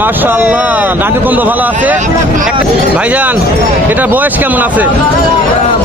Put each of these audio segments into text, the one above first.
মাশাআল্লাহ নাটু কম্ব ভালো আছে? ভাইজান এটার বয়স কেমন আছে?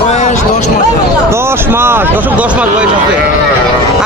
বয়স দশ মাস দশ মাস দশক দশ মাস বয়স আছে।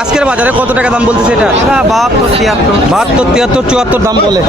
আজকের বাজারে কত টাকা দাম বলতেছে এটা? এটা বাহাত্তর তিয়াত্তর। বাহাত্তর তিয়াত্তর চুয়াত্তর দাম বলে।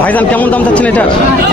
ভাইজান কেমন দাম চাচ্ছেন এটার?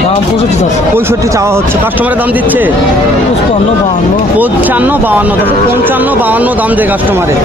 দাম পঁয়ষট্টি দশ পঁয়ষট্টি চাওয়া হচ্ছে। কাস্টমারের দাম দিচ্ছে? পঁচপান্ন বাহান্ন। পঞ্চান্ন বাউান্ন দশক পঞ্চান্ন বাউান্ন দাম দেয় কাস্টমারে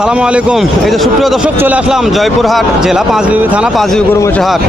সালামু আলাইকুম। এই যে সুপ্রিয় দর্শক, চলে আসলাম জয়পুরহাট জেলা, পাঁচবিবি থানা, পাঁচবিবি গরুমতি হাট।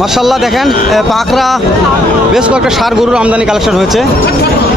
মার্শাল্লাহ দেখেন পাকরা বেশ কয়েকটা সার গরুর আমদানি কালেকশন হয়েছে।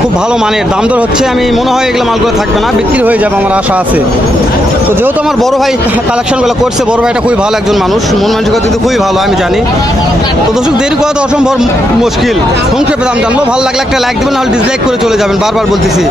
খুব ভালো মানের, দাম দর হচ্ছে, আমি মনে হয় এগুলো মালগুলো থাকবে না, বিক্রি হয়ে যাবে আমার আশা আছে। তো যেহেতু আমার বড় ভাই কালেকশনগুলো করছে, বড় ভাইটা খুবই ভালো একজন মানুষ। মন মানসিকতা কিন্তু খুবই ভালো, আমি জানি। তো দর্শক, দেরি করা তো অসম্ভব মুশকিল। সংক্ষেপে দাম জানব, ভালো লাগলে একটা লাইক দেবেন নাহলে ডিসলাইক করে চলে যাবেন, বারবার বলতেছি।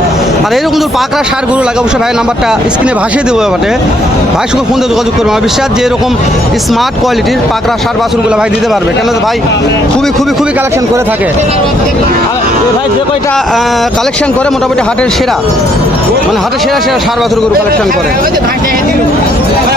আর এরকম যদি পাকড়া সার গরু লাগে অবশ্যই ভাইয়ের নাম্বারটা স্ক্রিনে ভাসিয়ে দেবো ব্যাপারে। ভাইয়ের সঙ্গে ফোন দিয়ে যোগাযোগ করব। আমার বিশ্বাস যে এরকম স্মার্ট কোয়ালিটির পাকড়া সার বাছুরগুলো ভাই দিতে পারবে। কেন ভাই খুবই খুবই খুবই কালেকশন করে থাকে। ভাই যে কয়টা কালেকশন করে, মোটামুটি হাটের সেরা। মানে হাটের সেরা সেরা সার বাছুর গরু কালেকশন করে।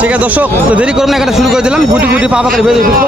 ঠিক আছে, দর্শক, তো দেরি করুন এখানে শুরু করে দিলাম। গুটি গুটি পাপাকারি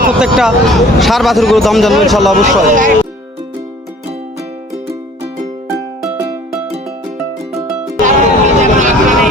প্রত্যেকটা সার বাছুরগুলো দাম জানব ইনশাল্লাহ, অবশ্যই।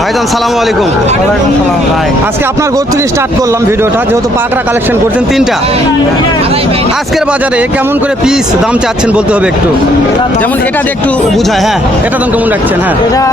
ভাইজান সালামু আলাইকুম। সালাম ভাই। আজকে আপনার গরু থেকে স্টার্ট করলাম ভিডিওটা যেহেতু পাকড়া কালেকশন করছেন তিনটা। আজকের বাজারে কেমন করে পিস দাম চাচ্ছেন বলতে হবে একটু? যেমন এটা যে একটু বুঝায় হ্যাঁ এটা দাম কেমন রাখছেন হ্যাঁ? এটা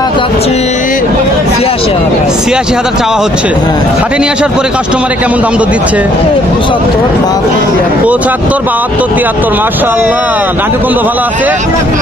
ছিয়াশি হাজার ছিয়াশি হাজার চাওয়া হচ্ছে। হাটে নিয়ে আসার পরে কাস্টমারে কেমন দাম দর দিচ্ছে? পঁচাত্তর বাহাত্তর তিয়াত্তর। পঁচাত্তর বাহাত্তর তিয়াত্তর মার্শাল্লাহ নাটু কম্ব ভালো আছে।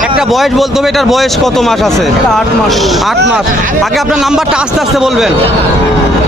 একটা বয়স বলতে হবে এটার বয়স কত মাস আছে? আট মাস। আট মাস। আগে আপনার নাম্বারটা আস্তে আস্তে বলবেন।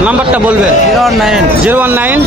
নাম্বারটা বলবেন। Zero one nine. Zero one nine.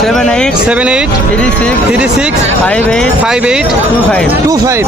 Seven eight. Seven eight. Three six. Three six. Five eight. Five eight. Two five. Two five.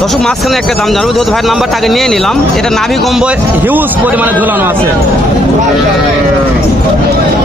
দর্শক মাঝখানে একটা দাম জানব যেহেতু ভাইয়ের নাম্বারটা আগে নিয়ে নিলাম। এটা নাভি কম্বয় হিউজ পরিমাণে ঝোলানো আছে।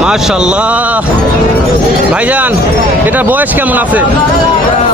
মাশাল্লাহ ভাইজান এটার বয়স কেমন আছে?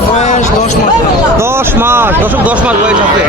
বয়স দশ মাস। দশ মাস দশক দশ মাস বয়স আছে।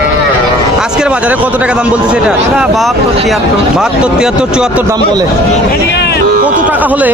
আজকের বাজারে কত টাকা দাম বলতেছে এটা? এটা বাহাত্তর তিয়াত্তর। বাহাত্তর তিয়াত্তর চুয়াত্তর দাম বলে। কত টাকা হলে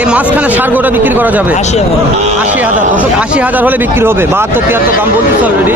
এই মাঝখানে সার গোটা বিক্রি করা যাবে? আশি হাজার। আশি হাজার দর্শক আশি হাজার হলে বিক্রি হবে। বাহাত্তর তিয়াত্তর দাম বলতেছে অলরেডি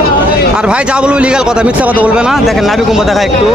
আর ভাই যা বলবে লিগাল কথা মিথ্যা কথা বলবে না। দেখেন নাবি কুম্ভ দেখা একটু।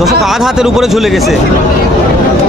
দর্শক আধ হাতের উপরে ঝুলে গেছে।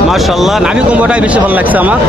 মার্শাল্লাহ নাবি কুম্ভটাই বেশি ভালো লাগছে আমার।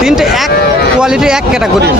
তিনটে এক কোয়ালিটি এক ক্যাটাগরি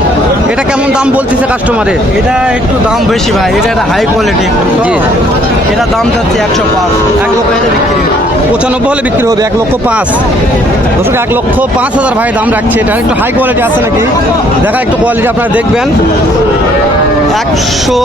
এটা কেমন দাম বলতেছে কাস্টমারে এটা একটু দাম বেশি ভাই এটা একটা হাই কোয়ালিটি। এটা দাম যাচ্ছে একশো পাঁচ এক লক্ষ বিক্রি পঁচানব্বই হলে বিক্রি হবে এক লক্ষ পাঁচ। দর্শক এক লক্ষ পাঁচ হাজার ভাই দাম রাখছে। এটা একটু হাই কোয়ালিটি আছে নাকি? দেখা একটু কোয়ালিটি আপনারা দেখবেন। একশো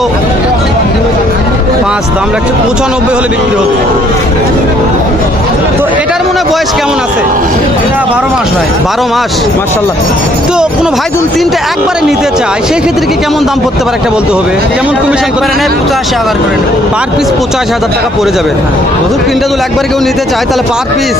পাঁচ দাম রাখছে পঁচানব্বই হলে বিক্রি হতো তো এটার মনে বয়স কেমন আছে? বারো মাস ভাই। বারো মাস মার্শাল্লাহ তো কোনো ভাই যদি তিনটে একবারে নিতে চায় সেই ক্ষেত্রে কি কেমন দাম পড়তে পারে একটা বলতে হবে? কেমন কমিশন করে নেয় পঁচাশি হাজার করে। পার পিস পঁচাশি হাজার টাকা পড়ে যাবে। নতুন তিনটা যদি একবার কেউ নিতে চায় তাহলে পার পিস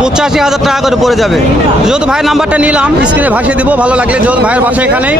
পঁচাশি হাজার টাকা করে পড়ে যাবে। যেহেতু ভাইয়ের নাম্বারটা নিলাম স্ক্রিনে ভাসিয়ে দিব ভালো লাগলে যেহেতু ভাইয়ের বাসা এখানেই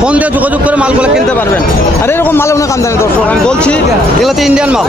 ফোন দিয়ে যোগাযোগ করে মালগুলো কিনতে পারবেন। আর এরকম মাল অনেক আমদানি দর্শক আমি বলছি এগুলো হচ্ছে ইন্ডিয়ান মাল।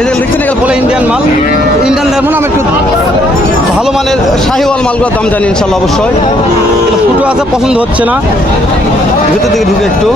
এদের দেখছেন এগুলো বলে ইন্ডিয়ান মাল। ইন্ডিয়ান দেখব আমি একটু ভালো মানের শাহিওয়াল মালগুলোর দাম জানি ইনশাল্লাহ অবশ্যই। ফুটো আছে পছন্দ হচ্ছে না। ভেতর দিকে ঢুকে একটু।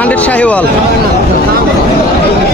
হান্ড্রেড শাহিওয়াল।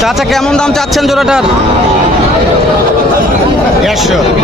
চাচা কেমন দাম চাচ্ছেন জোড়াটার?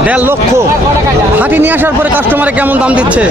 দেড় লক্ষ। হাতি নিয়ে আসার পরে কাস্টমারে কেমন দাম দিচ্ছে?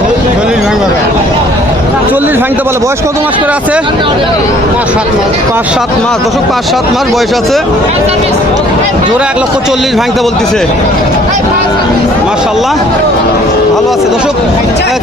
চল্লিশ ভাঙতে বলে বয়স কত মাস করে আছে? পাঁচ সাত মাস। দশক পাঁচ সাত মাস বয়স আছে। জোরে এক লক্ষ চল্লিশ ভাঙতে বলতেছে। মার্শাল্লাহ ভালো আছে। দশক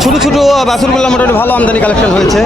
ছোট ছোট বাসুরগুলো মোটামুটি ভালো আমদানি কালেকশন হয়েছে।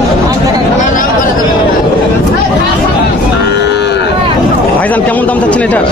ভাইজান কেমন দাম চাচ্ছেন এটার?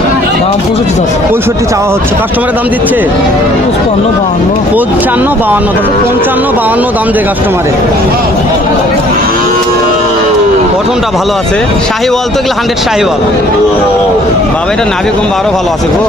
দাম পঁয়ষট্টি পঁয়ষট্টি চাওয়া হচ্ছে। কাস্টমারের দাম দিচ্ছে? পঁচপান্ন বাহান্ন। পঞ্চান্ন বাউান্ন পঞ্চান্ন বাউান্ন দাম দেয় কাস্টমারে গঠনটা ভালো আছে। শাহিওয়াল তো এগুলো হান্ড্রেড শাহিওয়াল। বাবা এটা নাভি কম আরও ভালো আছে গো।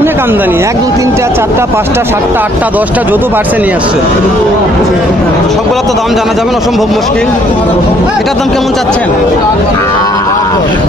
অনেক আমদানি। এক, দু, তিনটা, চারটা, পাঁচটা, সাতটা, আটটা, দশটা, যত পারছে নিয়ে আসছে। সবগুলো তো দাম জানা যাবে না, অসম্ভব মুশকিল। এটার দাম কেমন চাচ্ছেন?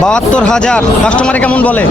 বাহাত্তর হাজার। কাস্টমারে কেমন বলে?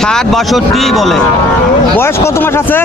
ষাট, বাষট্টি বলে। বয়স কত মাস আছে?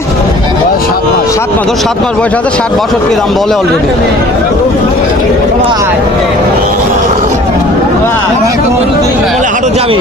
সাত মাস। ওর সাত মাস বয়স আছে, ষাট, বাষট্টি দাম বলে অলরেডি হাটত যাবি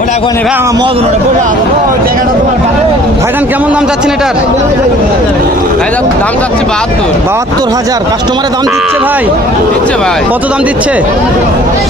ওটা এখন ভাই আমার মজন ওটা বোঝা ভাইজান কেমন দাম চাচ্ছেন এটার? দাম যাচ্ছে বাহাত্তর। বাহাত্তর হাজার। কাস্টমারে দাম দিচ্ছে ভাই। দিচ্ছে ভাই। কত দাম দিচ্ছে?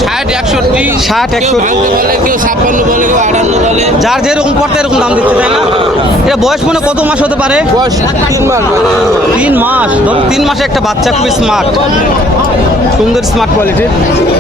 ষাট একষট্টি। ষাট একষট্টি। বলে কেউ ছাপ্পান্ন বলে কেউ আটান্ন বলে। যার যেরকম পড়তে এরকম দাম দিচ্ছে তাই না? এটা বয়স মনে কত মাস হতে পারে? বয়স তিন মাস তিন মাস। ধরুন তিন মাসে একটা বাচ্চা খুবই স্মার্ট সুন্দর স্মার্ট কোয়ালিটির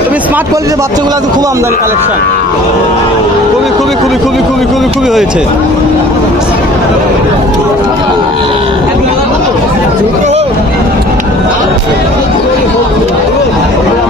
তবে স্মার্ট কোয়ালিটির বাচ্চাগুলো খুব আমদানি কালেকশন খুবই খুবই খুবই খুবই খুবই খুবই খুবই হয়েছে।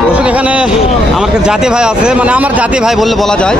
দর্শক এখানে আমার কাছে জাতি ভাই আছে মানে আমার জাতি ভাই বললে বলা যায়।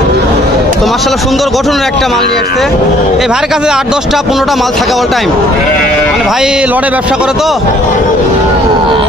তো মার্শাল্লাহ সুন্দর গঠনের একটা মাল নিয়ে আসছে। এই ভাইয়ের কাছে আট দশটা পনেরোটা মাল থাকে অল টাইম মানে ভাই লড়ে ব্যবসা করে তো।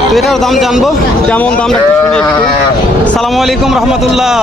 তো এটার দাম জানব কেমন দাম সালামু আলাইকুম রহমতুল্লাহ।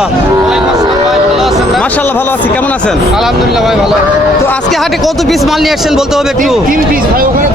মার্শাল্লাহ ভালো আছি কেমন আছেন? আলহামদুলিল্লাহ ভাই ভালো তো আজকে হাটে কত পিস মাল নিয়ে আসছেন বলতে হবে একটু? তিন পিস ভাই ওখানে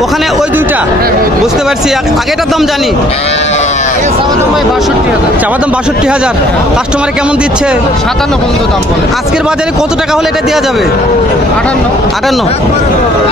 ওখানে ওই দুইটা? বুঝতে পারছি। আগ- আগেটার দাম জানি? হাজার। দাম বাষট্টি হাজার। কাস্টমারে কেমন দিচ্ছে? সাতান্ন পর্যন্ত দাম আজকের বাজারে কত টাকা হলে এটা দেওয়া যাবে? আটান্ন। আটান্ন।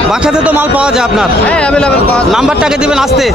বাসাতে তো মাল পাওয়া যায় আপনার। হ্যাঁ অ্যাভেলেবেল নাম্বারটাকে দিবেন আসতে।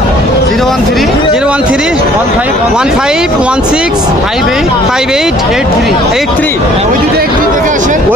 Zero one three. Zero one three. One five one five one six. Five eight. Five eight. Eight three. Eight three. ওই দুটো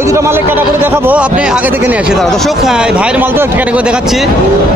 ওই দুটো মালের ক্যাটাগরি দেখাবো, আপনি আগে থেকে নিয়ে আসে দাঁড়া দর্শক ভাইয়ের মাল তো একটা ক্যাটাগরি দেখাচ্ছি।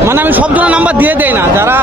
মানে আমি সব জনের নাম্বার দিয়ে দেই না, যারা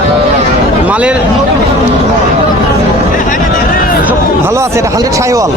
মালের ভালো আছে, এটা হান্ড্রেড শাহিওয়াল।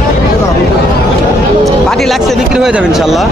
পার্টি লাগছে, বিক্রি হয়ে যাবে, ইনশাল্লাহ।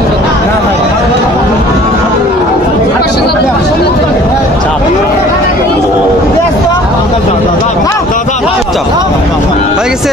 হয়ে গেছে?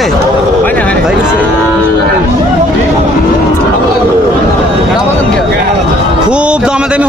হয়ে গেছে?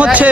হচ্ছে?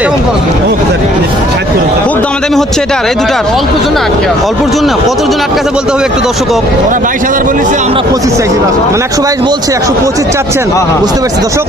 হচ্ছে এটার এই দুটার। অল্প জন্য আটকে অল্পর জন্য? কতর জন্য আটকাছে বলতে হবে একটু দর্শক ওরা বাইশ হাজার বলেছে আমরা পঁচিশ চাইছি মানে একশো বাইশ বলছে একশো পঁচিশ চাচ্ছেন। হ্যাঁ, হ্যাঁ। বুঝতে পারছি। দর্শক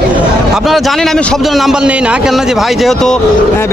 আপনারা জানেন আমি সব জনের নাম্বার নেই না কেননা যে ভাই যেহেতু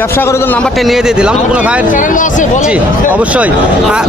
ব্যবসা করে তো নাম্বারটা নিয়ে দিয়ে দিলাম। কোনো আছে জি অবশ্যই।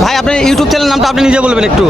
ভাই আপনি ইউটিউব চ্যানেল নামটা আপনি নিজে বলবেন একটু।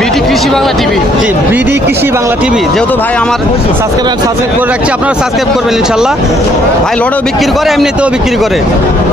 বিডি কৃষি বাংলা টিভি। জি বিডি কৃষি বাংলা টিভি। যেহেতু ভাই আমার সাবস্ক্রাইব সাবস্ক্রাইব করে রাখছি আপনারা সাবস্ক্রাইব করবেন ইনশাল্লাহ। ভাই লড়েও বিক্রি করে এমনিতেও বিক্রি করে।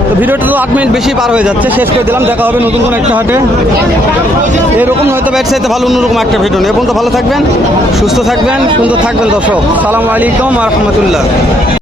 তো ভিডিওটা তো আট মিনিট বেশি পার হয়ে যাচ্ছে। শেষ করে দিলাম, দেখা হবে নতুন কোনো একটা হাটে। এরকম হয়তো ব্যাট চাইতে ভালো, অন্যরকম একটা ভিডিও নেই। এবং তো ভালো থাকবেন, সুস্থ থাকবেন, সুন্দর থাকবেন, দর্শক। সালাম আলাইকুম রহমতুল্লাহ।